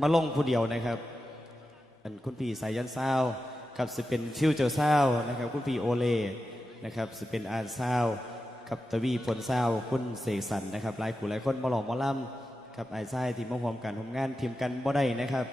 มาลงผู้เดียวนะครับเป็นคุณพี่สายยันเศร้ากับสิเป็นฟิวเจอร์เศร้านะครับ คุณพี่โอเลนะครับสิเป็นอาร์เศร้ากับตวีผลเศร้าคุณเสกสรรนะครับหลายผู้หลายคนมาหลอกมาล่ำกับไอ้ไส้ที่มาพร้อมกันทำงานทีมกันบ่ได้นะครับ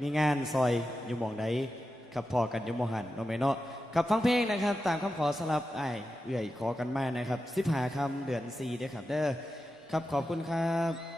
มีงานซอยอยู่มองใดครับพอกันอยู่มหันเนาะไมเนาะกับฟังเพลงนะครับ ตามคำขอสลับไอ้เอื่อยขอกันมานะครับสิบหาคำเดือนสี่เด้อครับเด้อครับขอบคุณครับ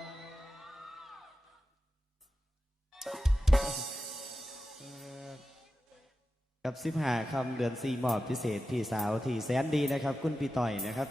กับสิบหาคำเดือนสี่หมอบพิเศษพี่สาวที่แสนดีนะครับ คุณพี่ต่อยนะครับ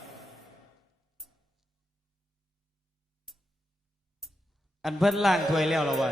อันเพิ่นล่างถวยแล้วเหรอวะ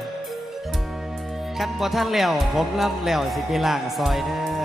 คันพอท่านแล้ว ผมล่ำแล้วสิไปล่างซอยเด้อ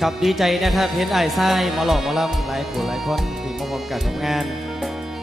ครับดีใจนะครับเห็นไอ้ไส้มาหลอกมาล่ำหลายผู้หลายคนที่มาพร้อมกันทำงาน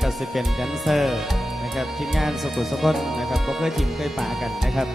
ก็สิเป็นแดนเซอร์นะครับทีมงานสกุลสกุลนะครับก็เคยทีมเคยป่ากันนะครับ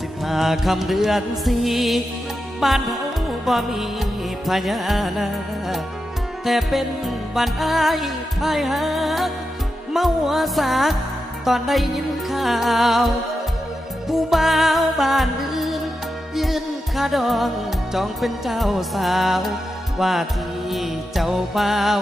สิบห้าคำเดือนสี่บ้านเราบ่มีพญานาคแต่เป็นบ้านอายพายหักเมาหัวสากตอนได้ยินข่าว ผู้บ่าวบ้านอื่น ยืนคาดองจองเป็นเจ้าสาว ว่าที่เจ้าบ่าว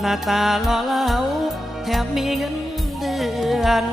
หน้าตาหล่อเหลาแถมมีเงินเดือน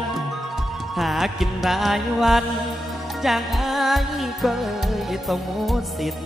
หากินรายวันจากอายก็เลยต้องหมดสิทธิ์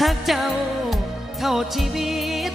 หากเจ้าเท่าชีวิต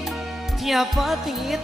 เทียบพอติด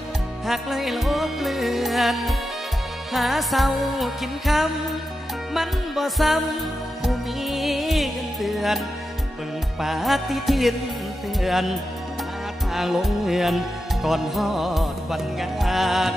หากเลยลบเลือน หาเศร้ากินคำมันบ่ซ้ำผู้มีเงินเดือนเบิ่งป่าฏิทินเตือนหาทางลงเงิน ก่อนฮอดวันงาน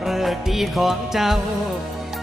เลิกดีของเจ้า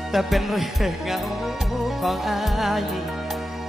แต่เป็นเรื่องเงาของอาย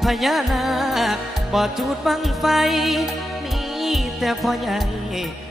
พญานาคบ่จูดบังไฟ มีแต่พ่อใหญ่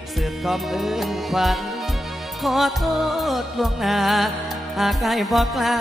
เสือกกอมเอินขวัญขอโทษลวงหน้าหากไอ้บอกกล้า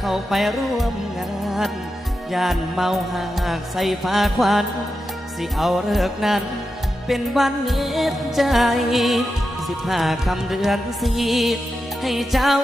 เข้าไปร่วมงานยานเมาหากใส่ผ้าควัน สิเอาเลิกนั้น เป็นวันเน็ดใจ สิบห้าคำเดือนสี่ให้เจ้า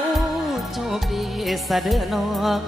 โชคดีสะเดือน้อง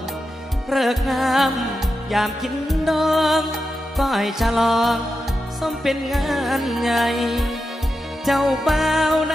เลิกงามยามกินดองก็ให้ฉลองสมเป็นงานใหญ่ เจ้าบ่าใน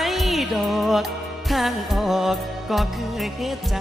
ดอกทางออกก็คือเหตุใจ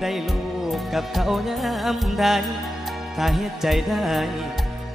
ได้ลูกกับเขายามใดถ้าเหตุใจได้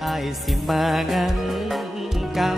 อายสิมางาน กรรม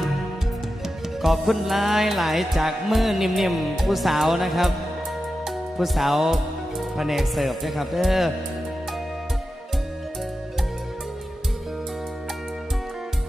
ขอบคุณหลายหลายจากมือนิ่มๆผู้สาวนะครับ ผู้สาวแผนกเสิร์ฟนะครับเด้อ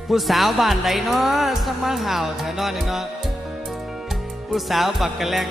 ผู้สาวบ้านใดเนาะสมาห่าวแถวนอนเนาะผู้สาวบักกะแลง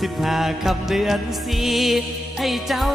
สิบห้าคำเดือนสี่ ให้เจ้า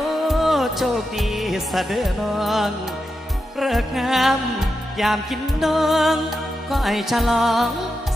โชคดีสะเดือนองเลิกงามยามกินน้อง ก็ให้ฉลอง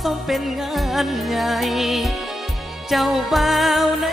สมเป็นงานใหญ่ เจ้าบ่าวใน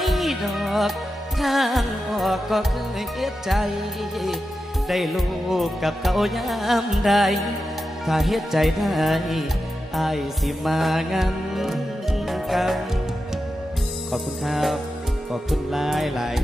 ดอกทางออกก็เคยเฮ็ดใจ ได้ลูกกับเขายามใดถ้าเฮ็ดใจได้อายสิมางานกัน ขอบคุณครับ ขอบคุณหลายหลาย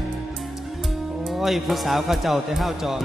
อ้ยผู้สาวเขาเจ้าแต่ห้าวจอน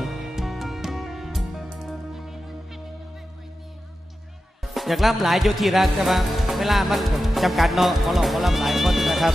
อยากล่ำหลายอยู่ที่รักแต่ว่าเวลามันจำกัดเนาะขอลองขอล่ำหลายคนนะครับ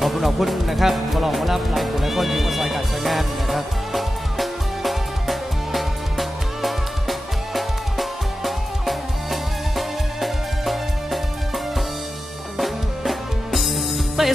ขอบคุณขอบคุณนะครับขอลองขอล่ำหลายคนหลายคนที่มาซอยการซอยงานนะครับ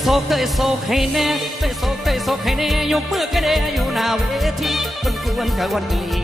โศกเตยโศกให้แน่เตยโศกเตยโศกให้แน่ยกมือกันแน่อยู่หน้าเวทีคนกวนกับวันอีหลี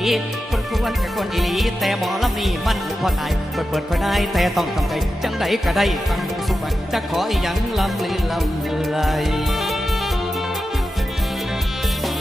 คนกวนกับคนอีหลีแต่หมอลำนี้มันพอตายเปิดเปิดพอได้แต่ต้องทำใจจังใดก็ได้ฟังสุบันจะขออีหยังลำลีลำไหล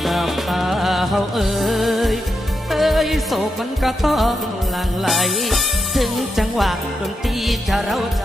น้ำตาเฮาเอ่ยเอ้ยโศกมันก็ต้องหลั่งไหล ถึงจังหวะดนตรีจะเร้าใจ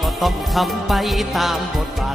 ก็ต้องทำไปตามบท ลา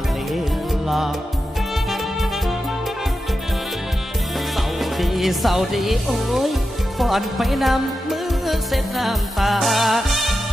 เศร้าดีเศร้าดีโอ้ยฝอนไปนำมือเสร็จน้ำตา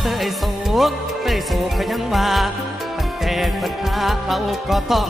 เตยโศกเตยโศกก็ยังว่ามันแก่ปัญหาเราก็ต้อง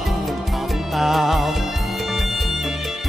ทำตาม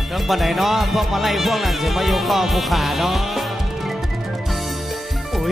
เรื่องปันไหนเนาะพวกมาไล่พวกนั้นจะมาโยกข้อผู้ขาเนาะ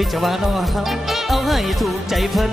ยจะว่าน้องเอาให้ถูกใจเพิ่น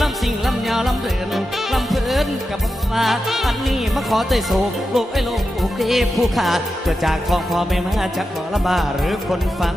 ลำสิ่งลำยาวลำเรือนลำเพลินกับมาอันนี้มาขอเตยโศกโลกไอ้โลกโอเคผู้ขาเกิดจากของพ่อไม่มาจากหมอละบาหรือคนฟัง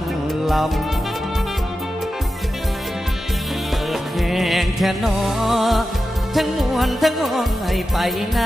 ลำเปิดแหงแค่นอทั้งมวนทั้งห้องให้ไปน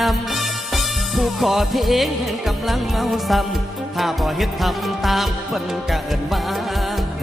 ำผู้ขอเพลงแห่งกำลังเมาซ้ำถ้าบ่เฮ็ดทำตามเพิ่นก็เอิ้นว่า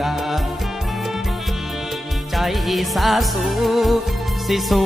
ดา สาสูสิสู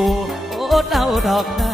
โอดเอาดอกนา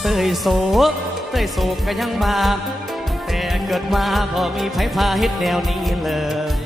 เตยโศกเตยโศกก็ยังมา แต่เกิดมาบ่มีไผพาเฮ็ดแนวนี้เลย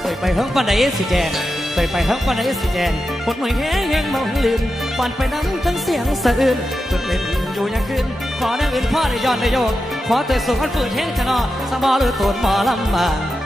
เตยไปเฮิงปานใดสิแจงเตยไปเฮิงปานใดสิแจงคนหน่วยแห้งแห้งมองลืมปันไปน้ำทั้งเสียงสะอื้นจนเล่นอยู่ย่างขึ้น ขอแนวอื่นพ่อได้ย้อนได้โยก ขอเตยโศกอันฝืนแห้งชะนอสมอหรือตูนหมอลำบาก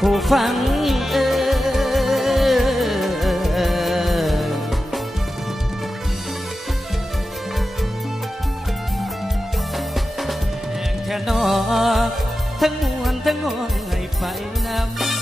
ผู้ฟังเอ่แงแค่นอทั้งมวลทั้งห้องให้ไปน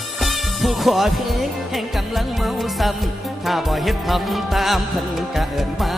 ำผู้ขอเพลงแห่งกำลังเมาซ้ำถ้าบ่เฮ็ดทำตามเพิ่นกะเอินมา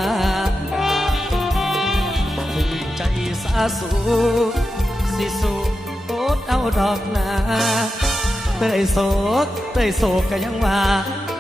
ถึงใจสาสูสิสูโอดเอาดอกนา เตยโศกเตยโศกก็ยังว่า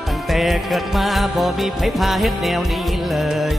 ตั้งแต่เกิดมาบ่มีไผพาเฮ็ดแนวนี้เลย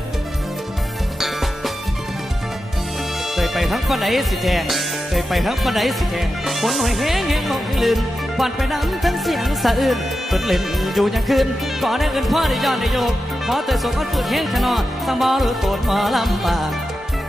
เตยไปทั้งปานไหนสิแจงเตยไปทั้งปานไหนสิแจงคนหอยแห้งแห้งมองลืนควันไปน้ำทั้งเสียงสะอื้นเปิดเล่นอยู่ย่างคืนก่อนได้อื่นพ่อได้ย้อนได้โยกขอเตยโศกก็ฝืดแห้งชะนอสังบอหรือโตดหมอลำบาก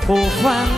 ผู้ฟัง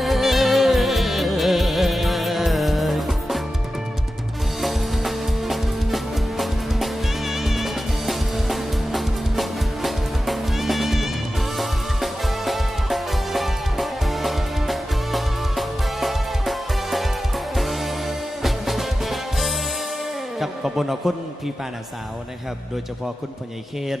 อบคุณขอบคุณพี่ปานาสาวนะครับ โดยเฉพาะคุณพญายเคน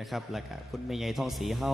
นะครับแล้วก็คุณแม่ใหญ่ทองสีเฮา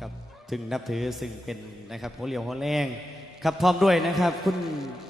ครับถึงนับถือซึ่งเป็นนะครับหัวเหลียวหัวแรงครับพร้อมด้วยนะครับ คุณ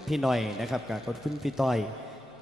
พี่หน่อยนะครับกับคุณพี่ต้อย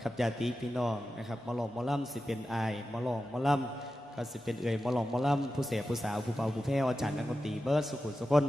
ครับญาติพี่น้องนะครับมาลองมาล่ำสิเป็นอายมาลองมาล่ำก็สิเป็นเอ่ยมาลองมาล่ำผู้เสียผู้สาวผู้เป่าผู้แพ้วอาจารย์นักดนตรีเบิร์ดสุขุสุคน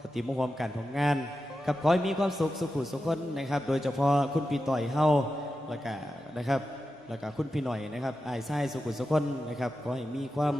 คติมุ่งความการทำงานครับขอให้มีความสุขสุขุสุคนนะครับ โดยเฉพาะคุณพี่ต้อยเฮาแล้วก็นะครับ แล้วก็คุณพี่หน่อยนะครับอายไส้สุขุสุคนนะครับขอให้มีความ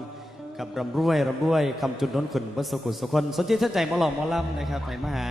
กับรำรวยรำรวยคำจุนน้นขุนวัสุขุสุคนสนใจสนใจมาหลองมาล่ำนะครับไปมาหา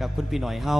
กับคุณพี่หน่อยเฮา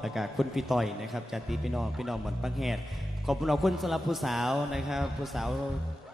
แล้วก็คุณพี่ต่อยนะครับจาติพี่น้องพี่น้องหมอนปังแหดขอบคุณขอบคุณสำหรับผู้สาวนะครับ ผู้สาว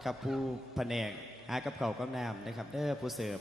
กับผู้แผนกหากับเก่ากับน้ำนะครับเด้อผู้เสิร์ฟ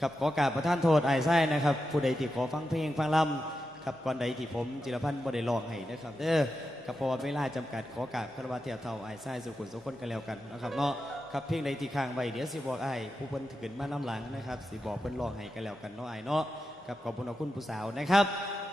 กับขอกราบประท่านโทษไอ้ไส้นะครับ ผู้ใดที่ขอฟังเพลงฟังลำ ครับก่อนใดที่ผมจิรพันธ์บ่ได้ลองให้นะครับเด้อกับเพราะว่าเวลาจำกัดขอกราบคารวะเทียบเท่าไอ้ไส้สุขุนสุขคนกันแล้วกันนะครับเนาะครับเพลงใดที่ค้างไว้เดี๋ยวสิบอกไอ้ผู้เพิ่นถือมาน้ำหลังนะครับสิบอกเพิ่นลองให้กันแล้วกันเนาะไอ้เนาะกับขอบคุณขอบคุณผู้สาวนะครับ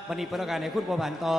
วันนี้ประกาศให้คุณประพันธ์ต่อ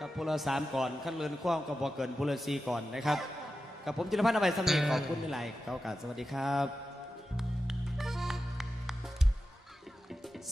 กับพลสามก่อนขั้นเรือนคว้างกับบ่เกินพลสีก่อนนะครับกับผมจิรพันธ์อภัยสมีขอบคุณหลายๆขอโอกาสสวัสดีครับ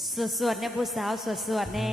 สวดสวดเนี่ยผู้สาวสวดสวดแน่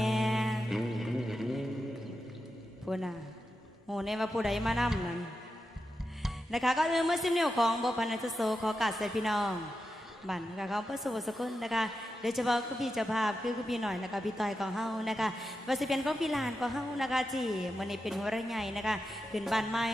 พูดน่ะโหเนี่ยว่าผู้ใดมานั่นั่นนะคะก็เอือเมื่อสิบนิ้วของบพันธ์โซขอกาบเสด็จพี่น้องบันนะคะของพระสุวรรณสกุลนะคะโดยเฉพาะคุณพี่เจ้าภาพคือคุณพี่หน่อยนะคะพี่ต้อยของเฮานะคะว่าสิเป็นของพี่ลานของเฮานะคะจีมันนี้เป็นหัวเรือใหญ่นะคะขึ้นบ้านใหม่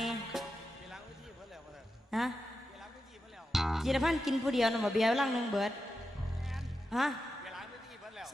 ฮะจีรพันธ์กินผู้เดียวหน่มเบียร์ลังหนึ่งเบิร์ดฮะ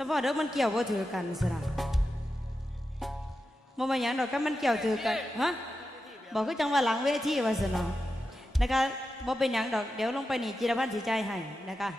สปอร์ตเด้อมันเกี่ยวบ่าถือกันสินะบ่มาหยังดอกก็มันเกี่ยวถือกันฮะบอกก็จังว่าหลังเวทีว่าสนะนะคะบ่เป็นหยังดอกเดี๋ยวลงไปนี่จิรพันธ์สิใจให้นะคะ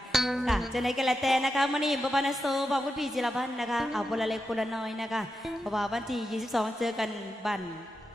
ค่ะจะไหนกันแล้วแต่นะคะมื้อนี้บปานโซบอกคุณพี่จิรพันธ์นะคะเอาคนละเล็กคนละน้อยนะคะเพราะว่าวันที่22 เจอกันบัน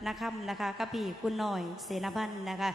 นาค่ำนะคะกับพี่คุณน้อยเสนาพันธ์นะคะ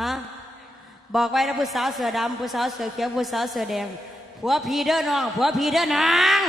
ฮะบอกไว้นะผู้สาวเสือดำผู้สาวเสือเขียวผู้สาวเสือแดง ผัวพีเด้อน้องผัวพีเด้อนาง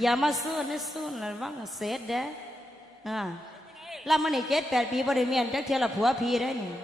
อย่ามาสู้นะสู้นะว่างเสร็จเด้ออ่าแล้วมันนี่เจ็ดแปดปีบริเมียนจักเทียละผัวพีได้นี่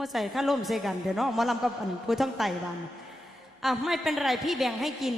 มาใส่ข้าล่มใส่กันเดี๋ยวเนาะหมาลำกับอันผู้ท่องไต่บานอะไม่เป็นไรพี่แบ่งให้กิน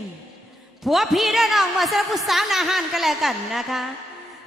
ผัวพี่ได้อน้องมาเสร็จผู้สาวนาหานก็แล้วกันนะคะ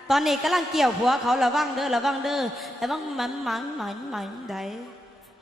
ตอนนี้กำลังเกี่ยวผัวเขาระวังเด้อระวังเด้อระวังหมันหมันหมันหมันใด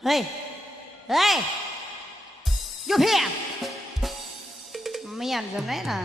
เฮ้ย เฮ้ย อยู่เพียเมียนจะไหนน่ะ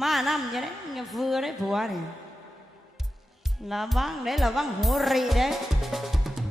มาน้ำจะไหนอย่าเฟือได้ผัวเนี่ยระวังได้ระวังหัวรีได้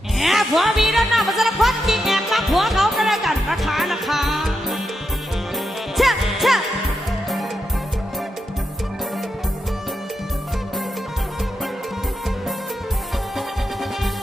แอบผัวมีด้านหน้ามันจะรับคนที่แอบมาผัวเขาก็แล้กันนะคะนะคะเช่เช่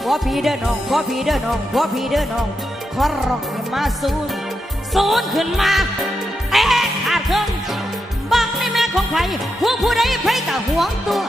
ผัวพี่เด้อน้องผัวพี่เด้อน้องผัวพี่เด้อน้องขอร้องให้มา ซูนซูนขึ้นมาเอ๊ะขาดเครื่องบังในแม่ของไผผู้ผู้ใดไผ่กะหวงตัว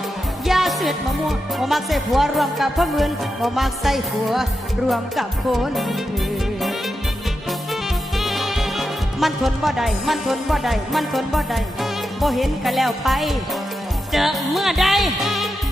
ยาเสือดมะม่วงบ่มักใส่ผัวรวมกับพ่อมื่นบ่มักใส่ผัวรวมกับคนอื่นมันทนบ่ได้มันทนบ่ได้มันทนบ่ได้บ่เห็นกันแล้วไป เจอเมื่อใด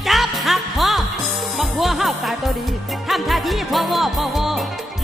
จับหักคอ บักหัวห้าวกายตัวดีทำท่าทีพอวอพอวอ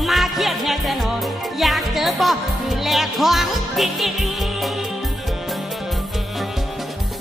มาเครียดแหกแต่นอนอยากเจอบ่นี่แหลกของจริง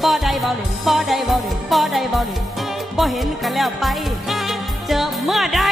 บ่ได้บ่เล่นบ่ได้บ่เล่นบ่ได้บ่เล่นบ่เห็นกันแล้วไป เจอเมื่อใด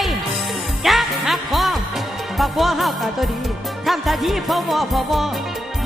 จับหักคอบักหัวห้าวกายตัวดีทำท่าทีพอวอพอวอ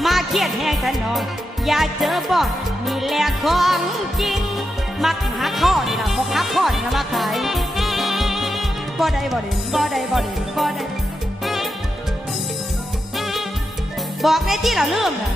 มาเครียดแหกแต่นอนอยากเจอบ่นี่แหละของจริงมักหาข้อนี่นะมกหาข้อนี่นะมาขาย บ่ได้บ่เด่นบ่ได้บ่เด่นบ่ได้บอกในที่เราลืมนะ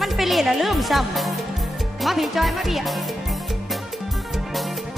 มันไปเรียนเราลืมซ้ำมาพี่จอยมาพี่อะ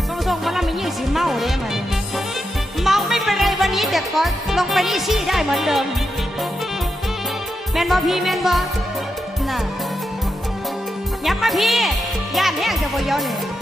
ส่งส่งมาแล้วมันยิ่งสีเมาเลยมันเมาไม่เป็นไรวันนี้แต่ก็ลงไปนี่ชี้ได้เหมือนเดิมแมนบอพี่แมนบอน่ะยับมาพี่ย่านแห้งจะบอยอเนี่ย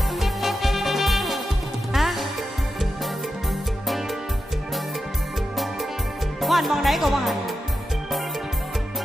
ว่านมองไหนก็ว่าหัน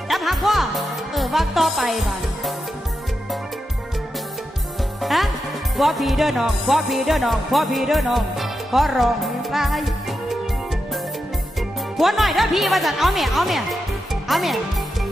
จับหักพ่อเออว่าต่อไปบ้านฮะพ่อพี่เด้อน้องพ่อพี่เด้อน้องพ่อพี่เด้อน้องขอร้องไปหัวหน่อยเด้อพี่ว่าจัดเอาเมียเอาเมียเอาเมีย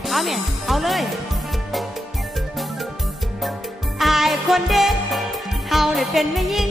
เอาเมียเอาเลยอายคนเด็กเฮาเนี่ยเป็นไม่ยิ่ง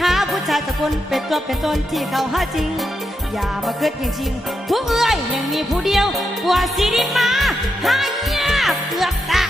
หาผู้ชายสักคนเป็นตัวเป็นตนที่เขาหาจริง อย่ามาเกิดอย่างจริงผู้เอื้อยยังมีผู้เดียวกว่าสิริมาหายากเกือบตาย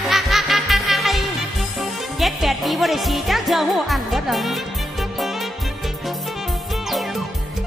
เจ็ดแปดปีบ่ได้ฉีจ้าเธอหูอันเบิดเลย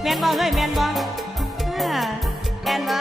แมนบอเฮ้ยแมนบออ่แมนบอ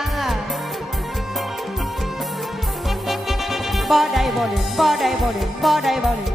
บ่ได้บ่เล่นบ่ได้บ่เล่นบ่ได้บ่เล่น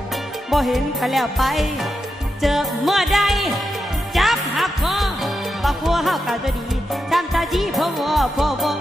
บ่เห็นกันแล้วไป เจอเมื่อใด กหัวเฮาก็จะดีทำตาจีพ่อวอพ่อวอ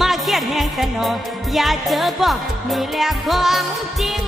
มาเครียดแหงกันนออย่าเจอบ่นี่แหละของจริง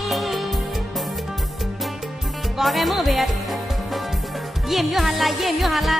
บอกในมือเบียดยิ้มอยู่หันละยิ้มอยู่หันละ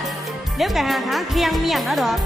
เดี๋ยวก็หาหางเคียงเมียนนะดอก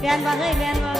เรียนว่าเฮ้ยเรียนว่า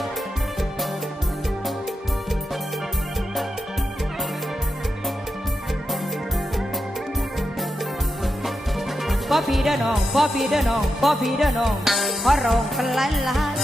พ่อพี่เด้อน้องพ่อพี่เด้อน้องพ่อพี่เด้อน้อง ขอร้องกันหลายหลาย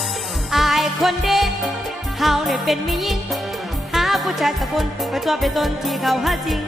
อายคนเด็กเฮาเนี่ยเป็นมิยิงหาผู้ชายตะคนไปตัวไปตนที่เขาหาจริง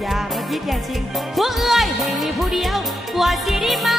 อย่ามาคิดอย่างจริงผู้เอ้ยให้มีผู้เดียวกว่าสิได้มา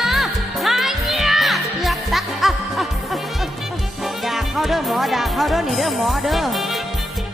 หาเงียเกือบตะอะอะอะอะด่าเขาเด้อหมอด่าเขาเด้อนี่เด้อหมอเด้อ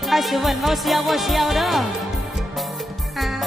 ไอ้สิวันเมาเสียวเมาเสียวเด้ออ้าว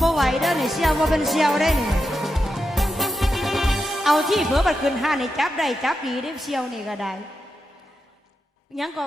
บ่ไหวเด้อนี่เชียวบ่เป็นเชียวได้นี่ เอาที่เผื่อบัดขึ้นห้านี่จับได้จับดีได้เชียวนี่ก็ได้ยังก็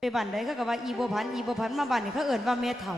ไปบ้านใดเขาก็ว่าอีบ่พันอีบ่พันมาบ้านนี่เขาเอิ่นว่าแม่เฒ่า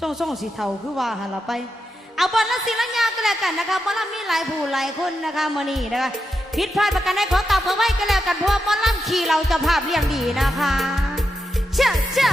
ส่งส่งสิเฒ่าคือว่าหันละไป เอาบอลละสิละยาก็แล้วกันนะคะบอลละมีหลายผู้หลายคนนะคะมือนี้นะคะผิดพลาดประการใดขอกลับมาไว้ก็แล้วกันเพราะว่าบอลล่ขี่เราจะภาพเรียงดีนะคะเชื่อเชื่อ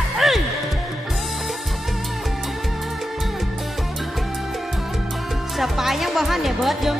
เอ้ยสปายยังบ่ฮันเนี่ยเบิดอยู่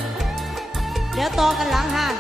เดี๋ยวต่อกันหลังห้าน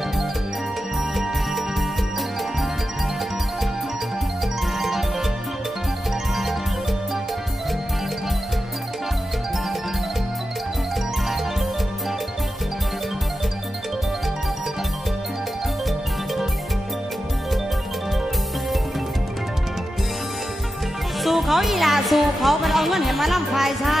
ใช่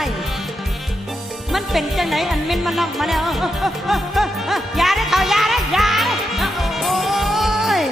มันเป็นจังไหนอันเม็นมันล่ำมาแล้วอย่าได้เขาอย่าได้อย่าได้โอ้ย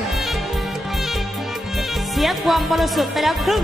เสียความบริสุทธิ์ไปแล้วครึ่ง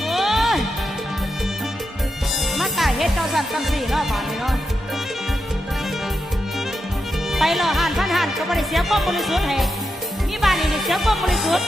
โอ้ยมากล้าเฮ็ดเจ้าสั่นกำสี่เนาะบาทนี่เนาะไปรอหันพันหันก็บ่ได้เสียความบริสุทธิ์ให้มีบ้านนี่นี่เสียความบริสุทธิ์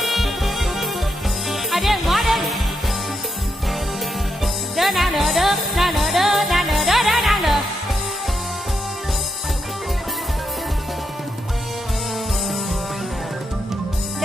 đơ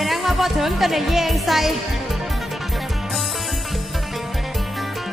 ăn qua vô thưởng tên này giang say.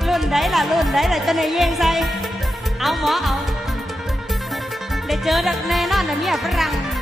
Luôn đấy là luôn đấy là tên này giang say. Áo mỏ ông Để chờ đặt nè nó là mía răng.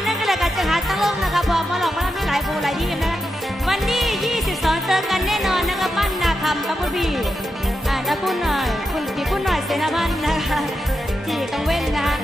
นนึงก็เลยกันจะหาตั้งลงนะคะบอกมาหลอกมาแล้วไม่หลายภูหลายที่นะวันที่ 22 เจอกันแน่นอนนะคะบ้านนาคำกับคุณพี่อ่านะคุณหน่อย คุณพี่คุณหน่อยเสนาพันธ์นะคะที่กังเว้นนะคะ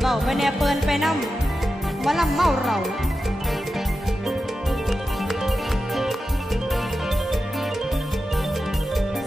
เบาไปแนเปินไปน้ำมาลำเมาเรา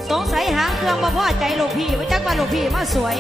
สงสัยหางเครื่องบ่พ่อใจลูกพี่ว่าจักว่าลูกพี่มาสวย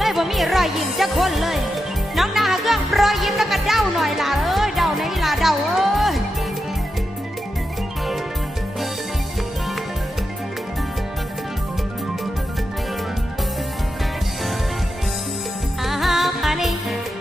เลยบ่มีรอยยิ้มจักคนเลย น้องหน้าเครื่องรอยยิ้มแล้วก็เด้าหน่อยล่ะเอ้ยเด้าไหนล่ะเด้าเอ้ยอ้าวอันนี้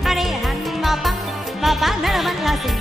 อันนี้หันมาปังมาปังนั่นมันละสิ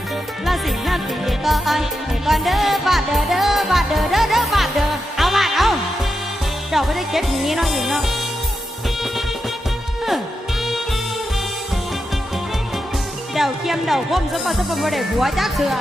ละสิน้ำตีก่อนให้ก่อนเด้อบาดเด้อเด้อบาดเด้อเด้อเด้อบาดเด้อเอาบาดเอาเจ้าไม่ได้เก็บหนีเนาะอีกเนาะ เกียมเดาคมสมบัติสมบัติบ่ได้หัวจักเสือ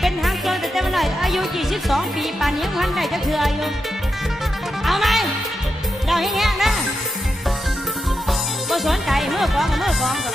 เป็นฮางเครื่องแต่แต่วันไหนอายุ22ปีป่านนี้ยังวันได้จักเสืออยู่เอาไหมเดาแห้งๆนะบ่สนใจเมื่อฟ้องกับเมื่อฟ้องกับ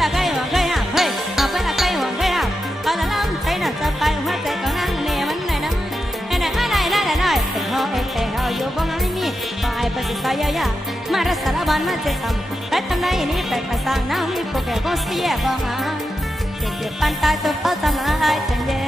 ล้วรักคนกินคิดมาน้ำตาไหลเรตินสนใจก็เอาเบื่อเชื่อให้มีโมตินพัดทำนะจนมาสิ้นและจะกินแล้วก็ตั้งใจเด้เอาไก่ห้ามเฮ้ยเอาไปละไก่หัวไก่ห้ามเอาละล้ำใจน่ะจะไปหัวใจก็นั่งเนมันไหนนะไหนไหนไหนไหนไหนไหนเป็นหอเอ็แต่เฮาอยู่บ่งั้นมีฝ่ายประสิทธิ์สายยามารักสารบันมาเจ็บทำไปทำไมนี่ไปประสางน้ำมีโปแกก็เสียบ่หาเจ็บเจ็บปันตายตัวเขาทำลายจังแย่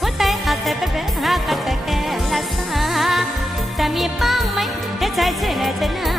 หัวใจอาจจะเป็นเป็นหากจะแก่ละสาจะมีบ้างไหมให้ใจช่วยหน่อยจะนะ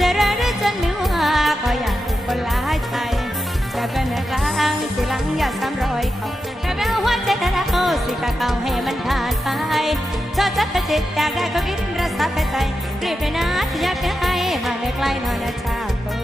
จะรักหรือจะไม่ว่าก็อยากถูกคนร้ายใจ จะเป็นกลางสิลังอย่าซ้ำรอยเขาแต่แม้หัวใจแต่ละโอ้สิกะเก่าให้มันผ่านไปชอบจัดกระจิตอยากได้ก็คิดรักษาไปใจรีบไปนะอยากจะให้มาไม่ไกลหน่อยนะชาคุณ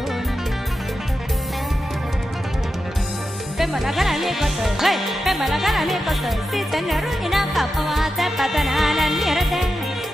เป็นเหมือนละขนาดนี้ก็เสยเฮ้ยเป็นเหมือนละขนาดนี้ก็เสยสิเจนเนรู้นี่นะกับภาวะปัตนานั้นมีระเด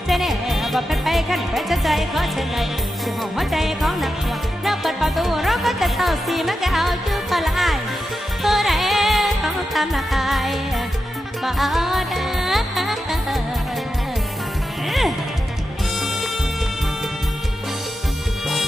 เจเน่บอกเป็นไปขันไปจะใจขอเช่นไรชื่อของหัวใจของนักว่านักเปิดประตูเราก็จะเท่าสีมันำลายบ่ได้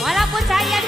มาแล้วผู้ชายยัน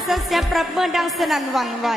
คุณค่ะเสียงปรับเมื่อดังสนั่นหวั่นไหว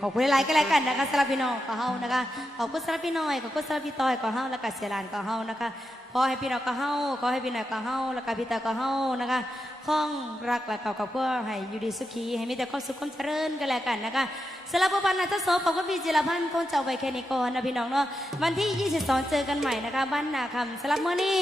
ขอบคุณหลายๆก็แล้วกันนะคะสำหรับพี่น้องก็เฮานะคะขอบคุณสำหรับพี่น้อยขอบคุณสำหรับพี่ต้อยก็เฮาแล้วก็เสียหลานก็เฮานะคะขอให้พี่น้องก็เฮาขอให้พี่น้อยก็เฮาแล้วก็พี่ตาก็เฮานะคะข้องรักและเก่ากับเพื่อให้อยู่ดีสุขีให้มีแต่ความสุขความเจริญก็แล้วกันนะคะสำหรับผู้พันนาทศพขอบคุณพี่จิรพันธ์คงเจ้าไว้แค่นี้ก่อนนะพี่น้องเนาะวันที่ 22 เจอกันใหม่นะคะบ้านนาคำสำหรับมื้อนี้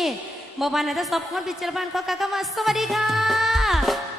หมู่พันนาทศพขอบคุณพี่จิรพันธ์ขอกล่าวคำว่าสวัสดีค่ะ